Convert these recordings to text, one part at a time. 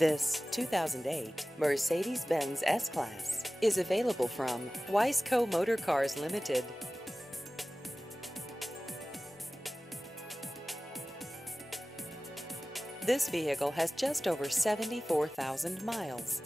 This 2008 Mercedes-Benz S-Class is available from Weisco Motor Cars Limited. This vehicle has just over 74,000 miles.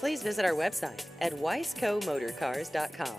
Please visit our website at weiscomotorcars.com.